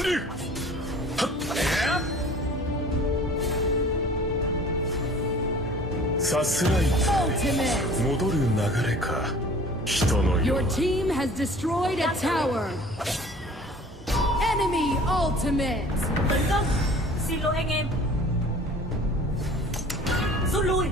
巌流さすらい Ultimate! 戻る流れか人のよ Your team has destroyed a tower! Enemy ultimate! Tấn công Xin lỗi anh em Rút lui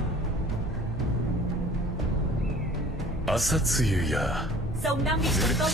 朝露や Rồng đang bị tấn công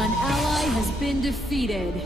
An ally has been defeated.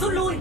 Lui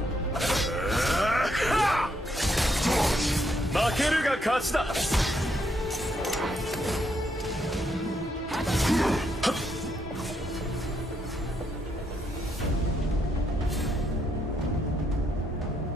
負けるが勝ちだ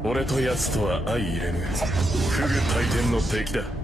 俺と奴とは相入れぬフグ大天の敵だ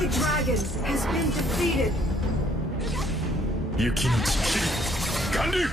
My dragon has been defeated. Yukimichi Gandu!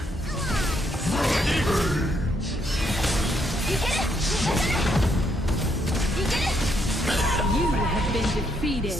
You have been defeated.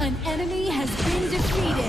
An enemy has been defeated.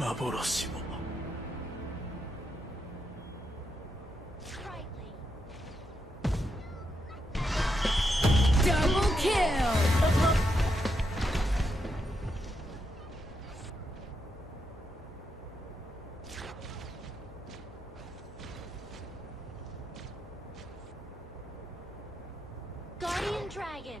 dragon!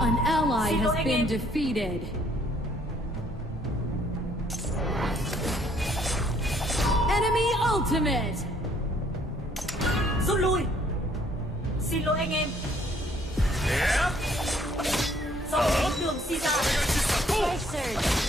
An ally has been defeated. Enemy ultimate! Rút lui! Xin lỗi anh em! Do đường si ra! Surge!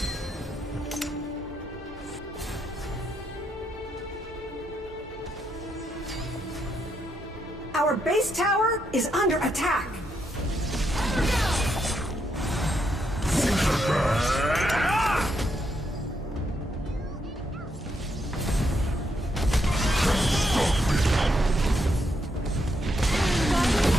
Our base tower is under attack.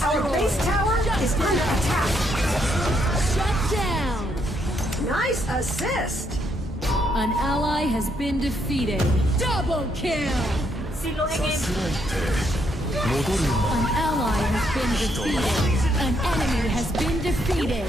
Our base tower is under attack. Shut down! Nice assist. An ally has been defeated. Double kill! An ally has been defeated. An enemy has been defeated.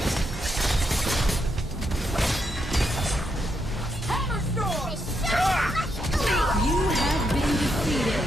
You have been defeated.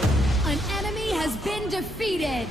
An enemy has been defeated.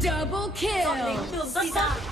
Double kill.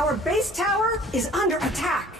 Our base tower is under attack.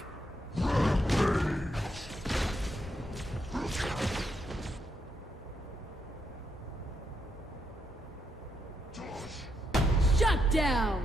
Shut down.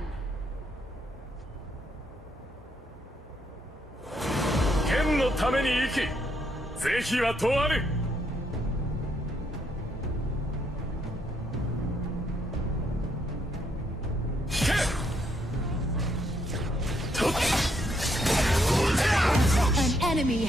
剣のために生き是非は問わぬ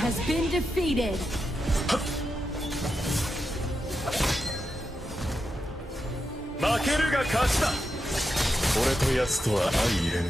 has been defeated. 負けるが勝ちだ。俺と奴とは相入れぬ。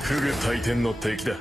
フグ大天の敵だ。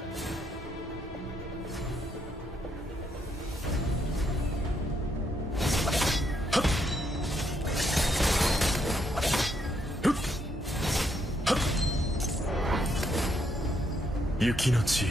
雪の地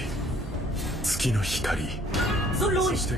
月の光 absolute...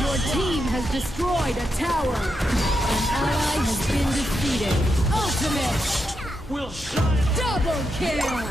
Your team has destroyed a tower. An ally has been defeated. Ultimate! We'll shine... Double kill!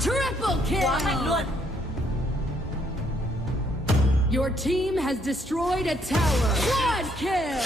Triple kill! Your team has destroyed a tower. Quad kill!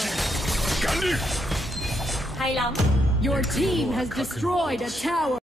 Hay lắm! Your team has destroyed a tower.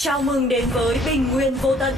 Chào mừng đến với bình nguyên vô tận.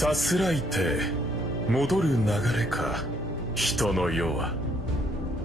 さすらいて戻る流れか人の世は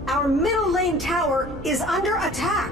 Our middle lane tower is under attack.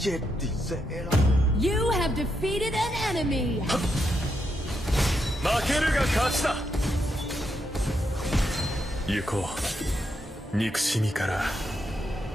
You have defeated an enemy. 負けるが勝ちだ行こう憎しみから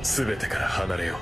全てから離れよ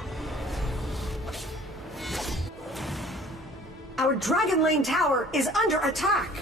Our dragon lane tower is under attack.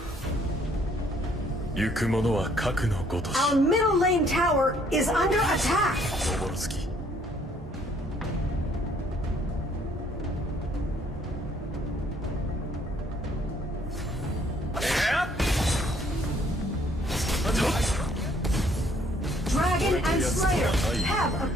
う行く者は核のごとし Our middle lane tower is under attack. ボロスキ Dragon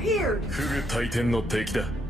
来る大天の敵だ。